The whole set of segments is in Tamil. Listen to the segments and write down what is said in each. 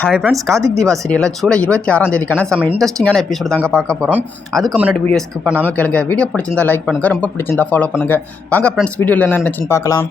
ஹாய் ஃப்ரெண்ட்ஸ் கார்த்திக் தீபா சீரியலில் ஜூலை இருபத்தி ஆறாம் தேதிக்கான செம்ம இன்ட்ரெஸ்டிங்கான எபிசோட் தாங்க பார்க்க போகிறோம் அதுக்கு முன்னாடி வீடியோ ஸ்கிப் பண்ணாமல் கேளுங்க. வீடியோ பிடிச்சிருந்தா லைக் பண்ணுங்கள் ரொம்ப பிடிச்சிருந்தா ஃபாலோ பண்ணுங்கள் வாங்க ஃப்ரெண்ட்ஸ் வீடியோவில் என்ன நினச்சின்னு பார்க்கலாம்.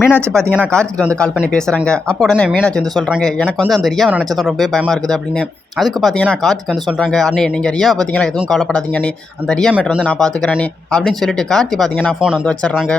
மீனாட்சி பார்த்தீங்கன்னா கார்த்திக் வந்து கால் பண்ணி பேசுகிறாங்க அப்போ உடனே மீனாட்சி வந்து சொல்கிறாங்க எனக்கு வந்து அந்த ரியாவை நினச்சதான் ரொம்ப பயமாக இருக்குது அப்படின்னு. அதுக்கு பார்த்தீங்கன்னா கார்த்திக் வந்து சொல்கிறாங்க அண்ணே நீங்கள் ரியா பார்த்தீங்கன்னா எதுவும் கவலைப்படாதீங்க அண்ணே அந்த ரியா மேட்டர் வந்து நான் பார்த்துக்கிறேன் அப்படின்னு சொல்லிட்டு கார்த்தி பார்த்தீங்கன்னா ஃபோன் வந்து வச்சிடுறாங்க.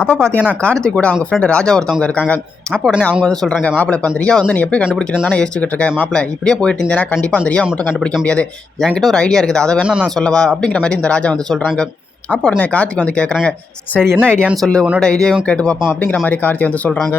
அப்போ பார்த்தீங்கன்னா கார்த்திக் கூட அவங்க ஃப்ரெண்டு ராஜா ஒருத்தவங்க இருக்காங்க. அப்போ உடனே அவங்க வந்து சொல்கிறாங்க மாப்பிள இப்போ அந்த ரியா வந்து நீ எப்படி கண்டுபிடிக்கிறதானே தானே யோசிச்சுக்கிட்டு இருக்க? மாப்பிள இப்படியே போயிட்டு இருந்தேன்னா கண்டிப்பாக அந்த ரியா மட்டும் கண்டுபிடிக்க முடியாது. என்கிட்ட ஒரு ஐடியா இருக்குது. அதை வேணால் நான் சொல்லவா அப்படிங்கிற மாதிரி இந்த ராஜா வந்து சொல்கிறாங்க அப்போ உடனே கார்த்திக் வந்து கேட்குறாங்க சரி என்ன ஐடியான்னு சொல்லு. உன்னோட ஐடியாவும் கேட்டு பார்ப்போம் அப்படிங்கிற மாதிரி கார்த்தி வந்து சொல்கிறாங்க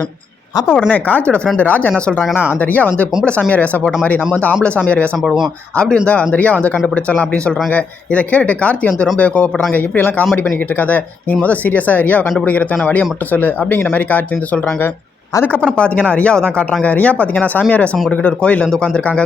அப்போ உடனே கார்த்தியோட ஃப்ரெண்டு ராஜா என்ன சொல்கிறாங்கன்னா அந்த ரியா வந்து பொம்பளை சாமியார் வேஷம் போட்ட மாதிரி நம்ம வந்து ஆம்பளை சாமியார் வேஷம் போடுவோம். அப்படி இருந்தால் அந்த ரியா வந்து கண்டுபிடிச்சிடலாம் அப்படின்னு சொல்கிறாங்க இதை கேட்டுட்டு கார்த்தி வந்து ரொம்ப கோவப்படுறாங்க. இப்படியெல்லாம் காமெடி பண்ணிக்கிட்டு இருக்காத. நீ முதல் சீரியஸாக ரியாவை கண்டுபிடிக்கிறதுக்கான வழியை மட்டும் சொல்லு. அப்படிங்கிற மாதிரி கார்த்தி வந்து சொல்கிறாங்க அதுக்கப்புறம் பார்த்தீங்கன்னா ரியாவை தான் காட்டுறாங்க. ரியா பார்த்தீங்கன்னா சாமியார் வேஷம் போட்டுக்கிட்டு ஒரு கோயிலில் வந்து உட்காந்துருக்காங்க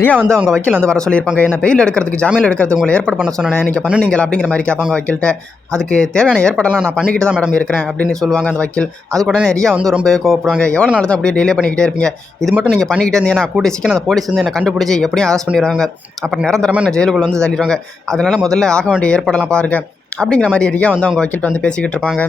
ரியா வந்து அவங்க வக்கீல் வந்து வர சொல்லியிருப்பாங்க. என்ன பெயில் எடுக்கிறதுக்கு ஜாமீன் எடுக்கிறதுக்கு உங்களை ஏற்பாடு பண்ண சொன்னேன் நீங்கள் பண்ணுனீங்களா அப்படிங்கிற மாதிரி கேட்பாங்க வக்கீல்கிட்ட. அதுக்கு தேவையான ஏற்பாடெல்லாம் நான் பண்ணிக்கிட்டு தான் மேடம் இருக்கிறேன் அப்படின்னு சொல்லுவாங்க அந்த வக்கீல். அது உடனே ரியா வந்து ரொம்ப கோவப்படுவாங்க. எவ்வளோ நாள் தான் அப்படியே டிலே பண்ணிக்கிட்டே இருப்பீங்க? இது மட்டும் நீங்கள் பண்ணிக்கிட்டே இருந்தீங்கன்னா கூடி சீக்கிரம் அந்த போலீஸ் வந்து என்னை கண்டுபிடிச்சி எப்படியும் அரெஸ்ட் பண்ணிடுவாங்க. அப்புறம் நிரந்தரமாக என்ன ஜெயிலுக்குள்ள வந்து தள்ளிடுவாங்க. அதனால் முதல்ல ஆக வேண்டிய ஏற்பாடெல்லாம் பாருங்க. அப்படிங்கிற மாதிரி ரியா வந்து அவங்க வக்கீல்கிட்ட வந்து பேசிக்கிட்டு இருப்பாங்க.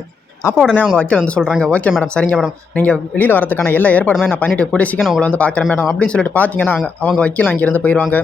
அப்போ உடனே அவங்க வக்கீல் வந்து சொல்கிறாங்க ஓகே மேடம் சரிங்க மேடம். நீங்கள் வெளியில் வரதுக்கான எல்லா ஏற்பாடுமே நான் பண்ணிவிட்டு கூடிய சீக்கிரம் உங்களை வந்து பார்க்குறேன் மேடம். அப்படின்னு சொல்லிட்டு பார்த்தீங்கன்னா அங்கே அவங்க வக்கீல் அங்கேருந்து போயிடுவாங்க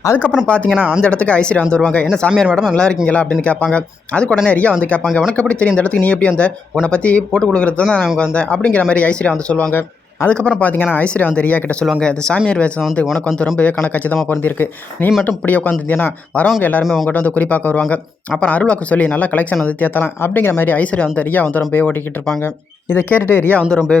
அதுக்கப்புறம் பார்த்தீங்கன்னா அந்த இடத்துக்கு ஐஸ்வர்யா வந்து வருவாங்க. என்ன சாமியார் மேடம் நல்லா இருக்கீங்களா? அப்படின்னு கேட்பாங்க. அதுக்கு உடனே ரியா வந்து கேட்பாங்க. உனக்கு எப்படி தெரியும்? இந்த இடத்துக்கு நீ எப்படி வந்த? உன்னை பற்றி போட்டு கொடுக்குறது தான் நான் அங்கே வந்தேன். அப்படிங்கிற மாதிரி ஐஸ்வர்யா வந்து சொல்லுவாங்க. அதுக்கப்புறம் பார்த்தீங்கன்னா ஐஸ்வர்யா வந்து ரியா கிட்ட சொல்லுவாங்க இந்த சாமியார் வேஷம் வந்து உனக்கு வந்து ரொம்பவே கணக்கச்சிதமாக பிறந்திருக்கு நீ மட்டும் இப்படி உட்காந்துருந்தீங்கன்னா வரவங்க எல்லாருமே உங்கள்கிட்ட வந்து குறிப்பாக்க வருவாங்க. அப்புறம் அருள்வாக்கு சொல்லி நல்ல கலெக்ஷன் வந்து தேத்தலாம். அப்படிங்கிற மாதிரி ஐஸ்வர்யா வந்து ரியா வந்து ரொம்பவே ஓட்டிக்கிட்டு இருப்பாங்க. இதை கேட்டுட்டு ரியா வந்து ரொம்பவே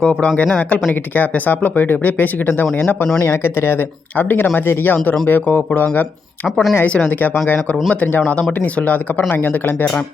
கோவப்படுவாங்க என்ன நக்கல் பண்ணிக்கிட்டு இருக்கா பேசாப்பில் போயிட்டு இப்படியே பேசிக்கிட்டு இருந்தால் உன்னை என்ன பண்ணுவேன்னு எனக்கே தெரியாது. அப்படிங்கிற மாதிரி ரியா வந்து ரொம்பவே கோவப்படுவாங்க. அப்போ உடனே ஐஸ்வர்யா வந்து கேட்பாங்க எனக்கு ஒரு உண்மை தெரிஞ்சவன் அதை மட்டும் நீ சொல்லு. அதுக்கப்புறம் நான் இங்கே வந்து கிளம்பிடுறேன்.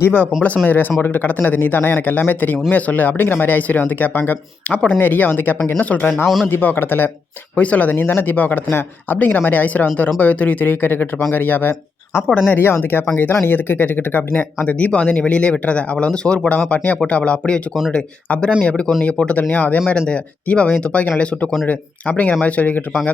தீபா பொம்பளை சமய ரேசம் போட்டுக்கிட்டு கடத்தினது நீ தானே? எனக்கு எல்லாமே தெரியும். உண்மையை சொல்லு. அப்படிங்கிற மாதிரி ஐஸ்வர்யா வந்து கேட்பாங்க. அப்போ உடனே ரியா வந்து கேட்பாங்க என்ன சொல்கிறேன் நான் ஒன்றும் தீபாவை கடத்தலை. பொய் சொல்லாத. நீ தானே தீபாவை கடத்தின? அப்படிங்கிற மாதிரி ஐஸ்வர்யா வந்து ரொம்பவே துருவி துருவி கேட்டுக்கிட்டு இருப்பாங்க ரியாவை. அப்போ உடனே ரியா வந்து கேட்பாங்க இதெல்லாம் நீ எதுக்கு கேட்டுக்கிட்டு இருக்க? அப்படின்னு. அந்த தீபா வந்து நீ வெளியிலே விட்டுறத. அவளை வந்து சோறு போடாமல் பட்னியாக போட்டு அவளை அப்படியே வச்சு கொண்டுடு அபிராமி எப்படி கொண்டு போட்டு தள்ளினியோ அதே மாதிரி இந்த தீபாவையும் துப்பாக்கி நாளே சுட்டு கொண்டுடு அப்படிங்கிற மாதிரி சொல்லிக்கிட்டு இருப்பாங்க.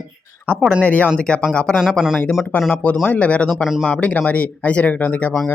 அப்போ உடனே ரியா வந்து கேட்பாங்க அப்புறம் என்ன பண்ணணும்? இது மட்டும் பண்ணனா போதுமா? இல்லை வேறு எதுவும் பண்ணணுமா? அப்படிங்கிற மாதிரி ஐஸ்வர்யா கிட்ட வந்து கேட்பாங்க.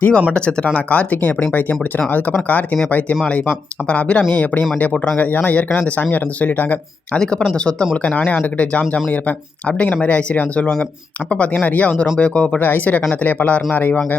தீபா மட்டும் செத்துட்டானா? கார்த்திக்கும் எப்படியும் பைத்தியம் பிடிச்சிடும் அதுக்கப்புறம் கார்த்தியுமே பைத்தியமாக அழைப்பான் அப்புறம் அபிராமியும் எப்படியும் மண்டியை போட்டுறாங்க ஏன்னா ஏற்கனவே அந்த சாமியார் வந்து சொல்லிட்டாங்க. அதுக்கப்புறம் அந்த சொத்தை முழுக்க நானே ஆண்டுக்கிட்டு ஜாம் ஜாம்னு இருப்பேன். அப்படிங்கிற மாதிரி ஐஸ்வர்யா வந்து சொல்லுவாங்க. அப்போ பார்த்தீங்கன்னா ரியா வந்து ரொம்பவே கோவப்பட்டு ஐஸ்வர்யா கண்ணத்திலே பலாருன்னு அறைவாங்க.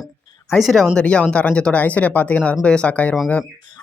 ஐஸ்வர்யா வந்து ரியா வந்து அரைஞ்சத்தோட ஐஸ்வர்யா பார்த்தீங்கன்னா ரொம்பவே சாக்காயிருவாங்க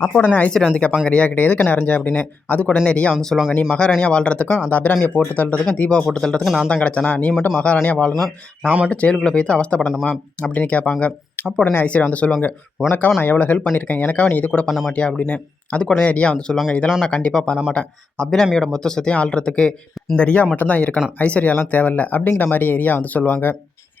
அப்போ உடனே ஐஸ்வர்யா வந்து கேட்பாங்க ரியா கிட்டே எதுக்கு நிறைஞ்ச அப்படின்னு. அதுக்கு உடனே ரியா வந்து சொல்லுவாங்க நீ மகாராணியாக வாழ்றதுக்கும் அந்த அபிராமியை போட்டு தள்ளுறதுக்கும் தீபாவை போட்டு தள்ளுறதுக்கும் நான் தான் கிடச்சேனா? நீ மட்டும் மகாராணியாக வாழணும். நான் மட்டும் ஜெயிலுக்குள்ளே போய்த்து அவஸ்தப்படணுமா? அப்படின்னு கேட்பாங்க. அப்போ உடனே ஐஸ்வர்யா வந்து சொல்லுவாங்க உனக்காக நான் எவ்வளோ ஹெல்ப் பண்ணியிருக்கேன் எனக்காக நீ இது கூட பண்ண மாட்டியா? அப்படின்னு. அது கூட ரியா வந்து சொல்லுவாங்க இதெல்லாம் நான் கண்டிப்பாக பண்ண மாட்டேன். அபிராமியோட மொத்த சொத்தையும் ஆள்றதுக்கு இந்த ரியா மட்டும்தான் இருக்கணும். ஐஸ்வர்யாலாம் தேவையில்லை. அப்படிங்கிற மாதிரி ரியா வந்து சொல்லுவாங்க.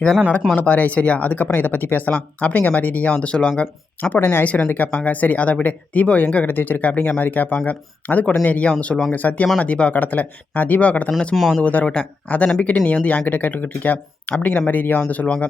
இதெல்லாம் நடக்குமானு பாரு ஐஸ்வர்யா அதுக்கப்புறம் இதை பற்றி பேசலாம். அப்படிங்கிற மாதிரி ரியா வந்து சொல்லுவாங்க. அப்போ உடனே ஐஸ்வர்யா வந்து கேட்பாங்க சரி அதை விட. தீபாவை எங்கே கடத்தி வச்சிருக்க? அப்படிங்கிற மாதிரி கேட்பாங்க. அதுக்கு உடனே ரியா வந்து சொல்லுவாங்க சத்தியமாக நான் தீபாவை கடத்தலை. நான் தீபாவை கடத்தணும்னு சும்மா வந்து உதற விட்டேன். அதை நம்பிக்கிட்டு நீ வந்து என்கிட்ட கேட்டுக்கிட்டு இருக்கியா? அப்படிங்கிற மாதிரி ரியா வந்து சொல்லுவாங்க.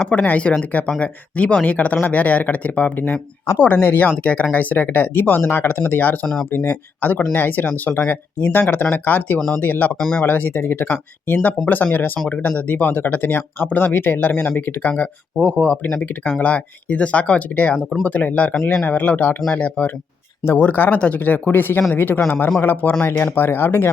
அப்போ உடனே ஐஸ்வர்யா வந்து கேட்பாங்க தீபா நீ கடத்தலனா வேறு யார் கடத்திருப்பா அப்படின்னு. அப்போ உடனே ரியா வந்து கேட்குறாங்க ஐஸ்வர்யா கிட்ட தீபா வந்து நான் கடத்தினது யார் சொன்னேன் அப்படின்னு. அதுக்கு உடனே ஐஸ்வர்யா வந்து சொல்கிறாங்க நீ தான் கடத்தினான கார்த்தி ஒன்று வந்து எல்லா பக்கமே வளவசி தேடிக்கிட்டு இருக்கான். நீ தான் பொம்பளை சாமியார் வேஷம் போட்டுக்கிட்டு அந்த தீபா வந்து கடத்தினியா? அப்படி தான் வீட்டில் எல்லாருமே நம்பிக்கிட்டு இருக்காங்க ஓஹோ அப்படி நம்பிக்கிட்டு இருக்காங்களா இதை சாக்க வச்சுக்கிட்டே அந்த குடும்பத்தில் எல்லார் கண்ணிலையும் நான் விரல விட்டு ஆட்டனா இல்லையா பாரு? இந்த ஒரு காரணத்தை வச்சுக்கிட்டு கூடிய சீக்கிரம் அந்த வீட்டுக்குள்ளே நான் மருமகளாக போகிறனா இல்லையான்னு பாரு அப்படிங்கிற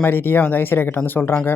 மாதிரி ரீதியாக வந்து ஐஸ்வர்யா கிட்ட வந்து சொல்கிறாங்க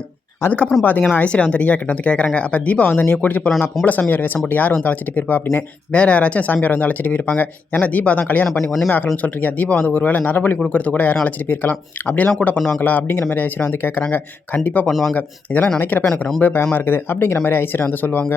அதுக்கப்புறம் பார்த்தீங்கன்னா ஐஸ்வர்யா வந்து ரியா கிட்ட வந்து கேட்குறாங்க அப்போ தீபா வந்து நீ கூட்டிட்டு போகலாம் பொம்பளை சாமியார் வேஷம் போட்டு யார் வந்து அழைச்சிட்டு போயிருப்பா? அப்படின்னு. வேறு யாராச்சும் சாமியார் வந்து அழைச்சிட்டு போயிருப்பாங்க. ஏன்னா தீபா தான் கல்யாணம் பண்ணி ஒன்றுமே ஆகலன்னு சொல்கிறீங்க தீபா வந்து ஒரு வேளை நரபலி கொடுக்குறது கூட யாரும் அழைச்சிட்டு போயிருக்கலாம். அப்படிலாம் கூட பண்ணுவாங்களா? அப்படிங்கிற மாதிரி ஐஸ்வர்யா வந்து கேட்குறாங்க கண்டிப்பாக பண்ணுவாங்க. இதெல்லாம் நினைக்கிறப்ப எனக்கு ரொம்ப பயமாக இருக்குது. அப்படிங்கிற மாதிரி ஐஸ்வர்யா வந்து சொல்லுவாங்க.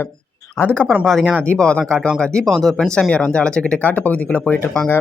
அதுக்கப்புறம் பார்த்தீங்கன்னா தீபாவை தான் காட்டுவாங்க. தீபா வந்து ஒரு பெண் சாமியார் வந்து அழைச்சிக்கிட்டு காட்டு பகுதிக்குள்ளே போயிட்டு இருப்பாங்க.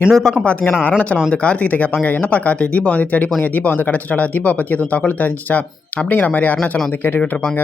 இன்னொரு பக்கம் பார்த்தீங்கன்னா அருணாச்சலம் வந்து கார்த்திகிட்ட கேட்பாங்க என்னப்பா கார்த்திக் தீபா வந்து தேடி போனியா? தீபா வந்து கிடச்சிட்டாளா? தீபா பற்றி எதுவும் தகவல் தெரிஞ்சிச்சா? அப்படிங்கிற மாதிரி அருணாச்சலம் வந்து கேட்டுக்கிட்டு இருப்பாங்க.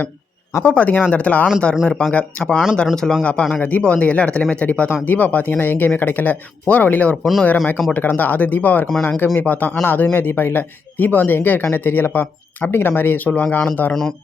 அப்போ பார்த்தீங்கன்னா அந்த இடத்துல ஆனந்த் அருண் இருப்பாங்க. அப்போ ஆனந்த் அருண் சொல்லுவாங்க அப்பா நாங்கள் தீபா வந்து எல்லா இடத்துலையுமே தேடி பார்த்தோம். தீபா பார்த்தீங்கன்னா எங்கேயுமே கிடைக்கல. போகிற வழியில் ஒரு பொண்ணு வேறு மயக்கம் போட்டு கிடந்தா அது தீபாவாக இருக்குமான்னு அங்கேயுமே பார்த்தோம். ஆனால் அதுவுமே தீபா இல்லை. தீபா வந்து எங்கே இருக்கானே தெரியலப்பா. அப்படிங்கிற மாதிரி சொல்லுவாங்க ஆனந்த் அருணும்.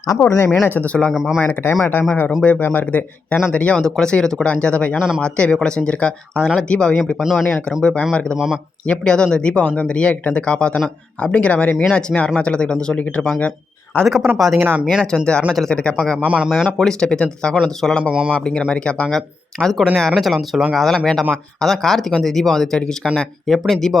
அப்போ உடனே மீனாட்சி வந்து சொல்லுவாங்க மாமா எனக்கு டைம் டைமாக ரொம்ப பயமாக இருக்குது. ஏன்னா அந்த ரியா வந்து கொலை செய்கிறது கூட அஞ்சாதவை. ஏன்னா நம்ம அத்தையவே கொலை செஞ்சிருக்கா. அதனால் தீபாவையும் இப்படி பண்ணுவான்னு எனக்கு ரொம்ப பயமாக இருக்குது மாமா. எப்படியாவது அந்த தீபா வந்து அந்த ரியா கிட்ட வந்து காப்பாற்றணும் அப்படிங்கிற மாதிரி மீனாட்சியுமே அருணாச்சலத்துக்கிட்ட வந்து சொல்லிக்கிட்டு இருப்பாங்க. அதுக்கப்புறம் பார்த்தீங்கன்னா மீனாட்சி வந்து அருணாச்சலத்திட்ட கேட்பாங்க மாமா நம்ம வேணால் போலீஸ்கிட்ட பற்றி அந்த தகவல் வந்து சொல்லலாமா மாமா? அப்படிங்கிற மாதிரி கேட்பாங்க. அதுக்கு உடனே அருணாச்சலம் வந்து சொல்லுவாங்க அதெல்லாம் வேண்டாமா அதான் கார்த்திக் வந்து தீபா வந்து தேடிக்கிட்டு இருக்கானே. எப்படியும் தீபா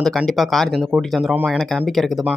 வந்து கண்டிப்பாக கார்த்திக் வந்து கூட்டிகிட்டு வந்துடுவோமா எனக்கு நம்பிக்கை இருக்குதுமா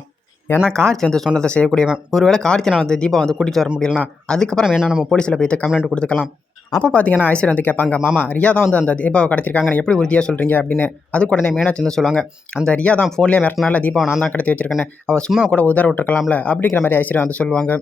ஏன்னா கார்த்தி வந்து சொன்னதை செய்யக்கூடியவன். ஒருவேளை நான் வந்து தீபா வந்து கூட்டிகிட்டு வர முடியலனா அதுக்கப்புறம் வேணா நம்ம போலீஸில் போய்த்து கம்ப்ளைண்ட் கொடுத்துக்கலாம். அப்போ பார்த்தீங்கன்னா ஐஸ்வர் வந்து கேட்பாங்க மாமா ரியா தான் வந்து அந்த தீபாவை கடத்திருக்காங்கன்னு எப்படி உறுதியாக சொல்கிறீங்க அப்படின்னு. அதுக்கு உடனே மேனாச்சு வந்து சொல்லுவாங்க அந்த ரியா தான் ஃபோன்லேயே மிரட்டினால தீபாவை நான் தான் கடத்தி வச்சிருக்கேன் அவள் சும்மா கூட உதர விட்டுருக்கலாம்ல அப்படிங்கிற மாதிரி ஐஸ்வர்யா வந்து சொல்லுவாங்க.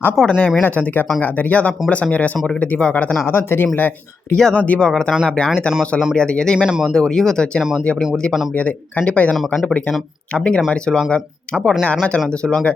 அப்போ உடனே மீனாட்சி வந்து கேட்பாங்க அந்த ரியா தான் பொம்பளை சமையல் வேஷம் போட்டுக்கிட்டு தீபாவை கடத்தினா? அதான் தெரியும்ல ரியா தான் தீபாவை கடத்தினான்னு அப்படி ஆணித்தனமாக சொல்ல முடியாது. எதையுமே நம்ம வந்து ஒரு யூகத்தை வச்சு நம்ம வந்து எப்படி உறுதி பண்ண முடியாது. கண்டிப்பாக இதை நம்ம கண்டுபிடிக்கணும். அப்படிங்கிற மாதிரி சொல்லுவாங்க. அப்போ உடனே அருணாச்சலம் வந்து சொல்லுவாங்க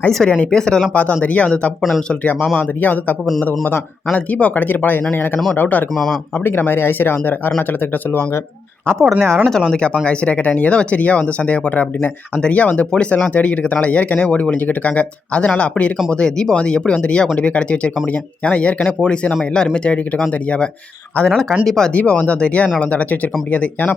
ஐஸ்வர்யா நீ பேசுகிறதெல்லாம் பார்த்து அந்த ரியா வந்து தப்பு பண்ணலன்னு சொல்கிறியா மாமா அந்த ரியா வந்து தப்பு பண்ணது உண்மைதான். ஆனால் தீபாவை கடத்திருப்பாளா என்னென்னு எனக்கு என்னமோ டவுட்டாக இருக்கு மாமா. அப்படிங்கிற மாதிரி ஐஸ்வர்யா வந்து அருணாச்சலத்துக்கிட்ட சொல்லுவாங்க. அப்போ உடனே அருணாச்சலம் வந்து கேட்பாங்க ஐஸ்வர்யா கேட்டேன் நீ எதை வச்சு ரியா வந்து சந்தேகப்படுற? அப்படின்னு. அந்த ரியா வந்து போலீஸ் எல்லாம் தேடி இருக்கிறதுனால ஏற்கனவே ஓடி ஒழிஞ்சிக்கிட்டு இருக்காங்க. அதனால அப்படி இருக்கும்போது தீபா வந்து எப்படி வந்து ரியா கொண்டு போய் கடத்தி வச்சிருக்க முடியும்? ஏன்னா ஏற்கனவே போலீஸ் நம்ம எல்லாருமே தேடிக்கிட்டு இருக்கோம் அந்த ரியாவை. அதனால கண்டிப்பாக தீபா வந்து அந்த ரியானால் வந்து அடைச்சி வச்சிருக்க முடியாது. ஏன்னா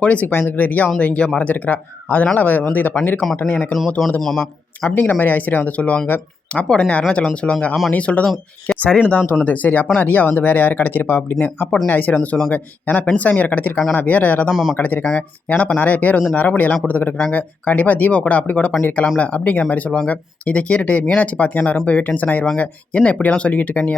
போலீஸுக்கு பயந்துக்கிட்டு ரியா வந்து எங்கேயோ மறைஞ்சிருக்கிறா. அதனால அவ வந்து இதை பண்ணியிருக்க மாட்டேன்னு எனக்கு இன்னமும் தோணுது மாமா. அப்படிங்கிற மாதிரி ஐஸ்வர்யா வந்து சொல்லுவாங்க. அப்போ உடனே அருணாச்சலம் வந்து சொல்லுவாங்க ஆமாம் நீ சொல்கிறதும் சரின்னு தான் தோணுது. சரி அப்போ நான் ரியா வந்து வேறு யார் கடத்திருப்பா அப்படின்னு. அப்போ உடனே ஐஸ்வர்யா வந்து சொல்லுவாங்க ஏன்னா பெண் சாமியார் கடத்திருக்காங்கன்னா வேறு யாரை தான் மாமா கடத்திருக்காங்க ஏன்னா இப்போ நிறைய பேர் வந்து நரபலியெல்லாம் கொடுத்துக்கிட்டு இருக்காங்க. கண்டிப்பாக தீபா கூட அப்படி கூட பண்ணியிருக்கலாம்ல அப்படிங்கிற மாதிரி சொல்லுவாங்க. இதை கேட்டுட்டு மீனாட்சி பார்த்தீங்கன்னா ரொம்பவே டென்ஷன் ஆயிடுவாங்க என்ன இப்படியெல்லாம் சொல்லிக்கிட்டு இருக்க நீ?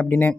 அப்படின்னு.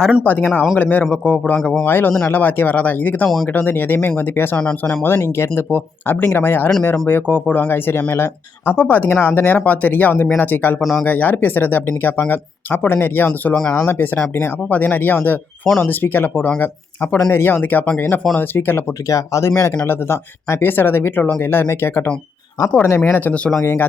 அருண் பார்த்தீங்கன்னா அவங்களுமே ரொம்ப கோவப்படுவாங்க உன் வாயில் வந்து நல்ல வார்த்தையே வராதா? இதுக்கு தான் உங்ககிட்ட வந்து நீ எதையுமே இங்கே வந்து பேச வேண்டாம்னு சொன்னேன் முதல் நீங்கள் இருந்து போ. அப்படிங்கிற மாதிரி அருணுமே ரொம்பவே கோவப்படுவாங்க ஐஸ்வர்யா மேலே. அப்போ பார்த்தீங்கன்னா அந்த நேரம் பார்த்து ரியா வந்து மீனாட்சி கால் பண்ணுவாங்க. யார் பேசுறது அப்படின்னு கேட்பாங்க. அப்போ உடனே ரியா வந்து சொல்லுவாங்க நான் தான் பேசுகிறேன் அப்படின்னு. அப்போ பார்த்தீங்கன்னா ரியா வந்து ஃபோனை வந்து ஸ்பீக்கரில் போடுவாங்க. அப்போ உடனே ரியா வந்து கேட்பாங்க என்ன ஃபோன் வந்து ஸ்பீக்கரில் போட்டிருக்கியா? அதுவுமே எனக்கு நல்லது தான் நான் பேசுகிறத வீட்டில் உள்ளவங்க எல்லாருமே கேட்கட்டும். அப்போ உடனே மீனாட்சி வந்து சொல்லுவாங்க எங்கள்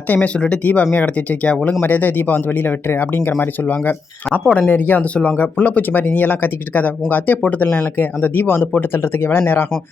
அத்தையுமே சொல்லிட்டு தீபாவுமே கடத்தி வச்சிருக்கியா ஒழுங்கு மரியாதை தீபா வந்து வெளியில் விட்டுரு அப்படிங்கிற மாதிரி சொல்லுவாங்க. அப்போ உடனே ரியா வந்து சொல்லுவாங்க புள்ளப்பூச்சி மாதிரி நீ எல்லாம் கத்திக்கிட்டு இருக்காத. உங்கள் அத்தையை போட்டு தரல எனக்கு அந்த தீபா வந்து போட்டு தள்ளுறதுக்கு எவ்வளோ நேரம் ஆகும்?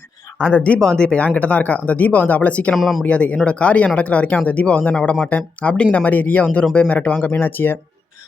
அந்த தீபா வந்து இப்போ என்கிட்ட தான் இருக்கா. அந்த தீபா வந்து அவ்வளோ சீக்கிரம்லாம் முடியாது. என்னோட காரியம் நடக்கிற வரைக்கும் அந்த தீபா வந்து நான் விட மாட்டேன். அப்படிங்கிற மாதிரி ரியா வந்து ரொம்பவே மிரட்டுவாங்க மீனாட்சியை.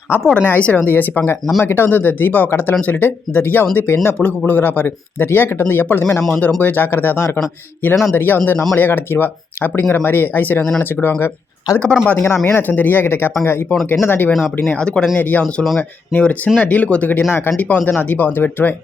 அப்போ உடனே ஐஸ்வர்யா வந்து யோசிப்பாங்க நம்ம கிட்ட வந்து இந்த தீபாவை கடத்தலன்னு சொல்லிட்டு இந்த ரியா வந்து இப்போ என்ன புழுகு புழுகிறா பாரு. இந்த ரியா கிட்ட வந்து எப்பொழுதுமே நம்ம வந்து ரொம்பவே ஜாக்கிரதையாக தான் இருக்கணும். இல்லைன்னா அந்த ரியா வந்து நம்மளையே கடத்திடுவா அப்படிங்கிற மாதிரி ஐஸ்வர்யா வந்து நினச்சிக்கிடுவாங்க. அதுக்கப்புறம் பார்த்தீங்கன்னா மீனாட்சி வந்து ரியா கிட்ட கேட்பாங்க இப்போ உனக்கு என்ன தாண்டி வேணும்? அப்படின்னு. அதுக்கு உடனே ரியா வந்து சொல்லுவாங்க நீ ஒரு சின்ன டீலுக்கு ஒத்துக்கிட்டீங்கன்னா கண்டிப்பாக வந்து நான் தீபா வந்து வெட்டுருவேன்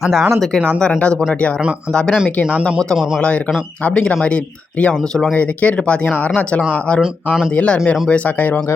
அந்த ஆனந்துக்கு நான் தான் ரெண்டாவது பொண்டாட்டியாக வரணும். அந்த அபிராமிக்கு நான் தான் மூத்த மருமகளாக இருக்கணும். அப்படிங்கிற மாதிரி ரியா வந்து சொல்லுவாங்க. இதை கேட்டுட்டு பார்த்தீங்கன்னா அருணாச்சலம் அருண் ஆனந்த் எல்லாருமே ரொம்பவே சாக்காயிருவாங்க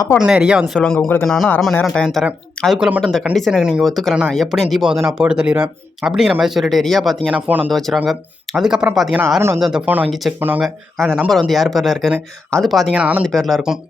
அப்போ உடனே ரியா வந்து சொல்லுவாங்க உங்களுக்கு நானும் அரை மணி நேரம் டைம் தரேன். அதுக்குள்ளே மட்டும் இந்த கண்டிஷனுக்கு நீங்கள் ஒத்துக்கலனா எப்படியும் தீபா வந்து நான் போட்டு தள்ளிடுவேன் அப்படிங்கிற மாதிரி சொல்லிட்டு ரியா பார்த்தீங்கன்னா ஃபோன் வந்து வச்சுருவாங்க. அதுக்கப்புறம் பார்த்தீங்கன்னா அருண் வந்து அந்த ஃபோனை வாங்கி செக் பண்ணுவாங்க. அந்த நம்பர் வந்து யார் பேரில் இருக்குன்னு. அது பார்த்தீங்கன்னா ஆனந்த் பேரில் இருக்கும்.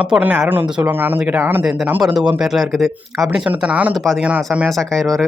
அப்போ உடனே அருண் வந்து சொல்லுவாங்க ஆனந்த் கிட்ட ஆனந்த் இந்த நம்பர் வந்து உன் பேரில் இருக்குது. அப்படின்னு சொன்னதான் ஆனந்த் பார்த்தீங்கன்னா செம்மையாக சாக்காயிருவார்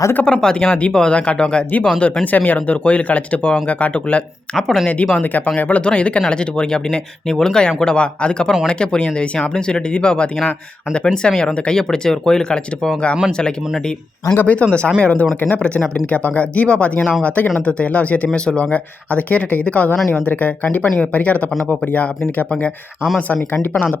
அதுக்கப்புறம் பார்த்தீங்கன்னா தீபாவை தான் காட்டுவாங்க. தீபா வந்து ஒரு பெண் சாமியார் வந்து ஒரு கோயிலுக்கு அழைச்சிட்டு போவாங்க காட்டுக்குள்ளே. அப்போ உடனே தீபா வந்து கேட்பாங்க எவ்வளோ தூரம் எதுக்கு என்ன அழைச்சிட்டு போறீங்க? அப்படின்னு. நீ ஒழுங்காக என் கூட வா. அதுக்கப்புறம் உனக்கே புரியும் அந்த விஷயம். அப்படின்னு சொல்லிட்டு தீபா பார்த்தீங்கன்னா அந்த பெண் சாமியார் வந்து கையை பிடிச்சி ஒரு கோயிலுக்கு அழைச்சிட்டு போவாங்க அம்மன் சிலைக்கு முன்னாடி. அங்கே போய்த்து அந்த சாமியார் வந்து உனக்கு என்ன பிரச்சனை? அப்படின்னு கேட்பாங்க. தீபா பார்த்தீங்கன்னா அவங்க அத்தைக்கு நடந்தது எல்லா விஷயத்தையுமே சொல்லுவாங்க. அதை கேட்டுட்டு இதுக்காக தானே நீ வந்திருக்க? கண்டிப்பாக நீ பரிகாரத்தை பண்ண போறியா? அப்படின்னு கேட்பாங்க. ஆமாம் சாமி கண்டிப்பாக நான் அந்த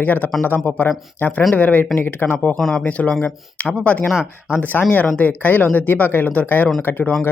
பரிகாரத்தை பண்ண தான் போகிறேன் என் ஃப்ரெண்டு வேறு வெயிட் பண்ணிக்கிட்டு இருக்கேன் நான் போகணும் அப்படின்னு சொல்லுவாங்க. அப்போ பார்த்தீங்கன்னா அந்த சாமியார் வந்து கையில் வந்து தீபா கையில் வந்து ஒரு கயிறு ஒன்று கட்டிவிடுவாங்க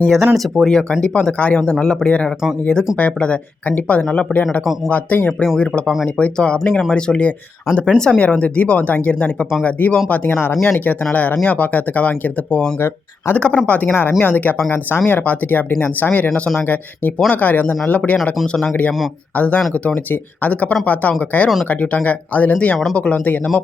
நீ எதை நினச்சி போறியோ கண்டிப்பாக அந்த காரியம் வந்து நல்லபடியாக நடக்கும். நீ எதுக்கும் பயப்படாத. கண்டிப்பாக அது நல்லபடியாக நடக்கும். உங்கள் அத்தையும் எப்படியும் உயிர் பிழப்பாங்க. நீ போய்த்தோ அப்படிங்கிற மாதிரி சொல்லி அந்த பெண் சாமியார் வந்து தீபா வந்து அங்கேருந்து அனுப்பிப்பாங்க. தீபாவும் பார்த்தீங்கன்னா ரம்யா நிற்கிறதுனால ரம்யா பார்க்கறதுக்காக அங்கேருந்து போவாங்க. அதுக்கப்புறம் பார்த்தீங்கன்னா ரம்யா வந்து கேட்பாங்க அந்த சாமியாரை பார்த்துட்டியா அப்படின்னு. அந்த சாமியார் என்ன சொன்னாங்க நீ போன காரியம் வந்து நல்லபடியாக நடக்கும்னு சொன்னாங்கடியாமோ அதுதான் எனக்கு தோணுச்சு. அதுக்கப்புறம் பார்த்தா அவங்க கயிறு ஒன்று கட்டி விட்டாங்க அதுலேருந்து என் உடம்புக்குள்ளே வந்து என்னமோ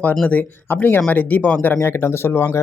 பண்ணுது அப்படிங்கிற மாதிரி தீபா வந்து ரம்யா கிட்ட வந்து சொல்லுவாங்க.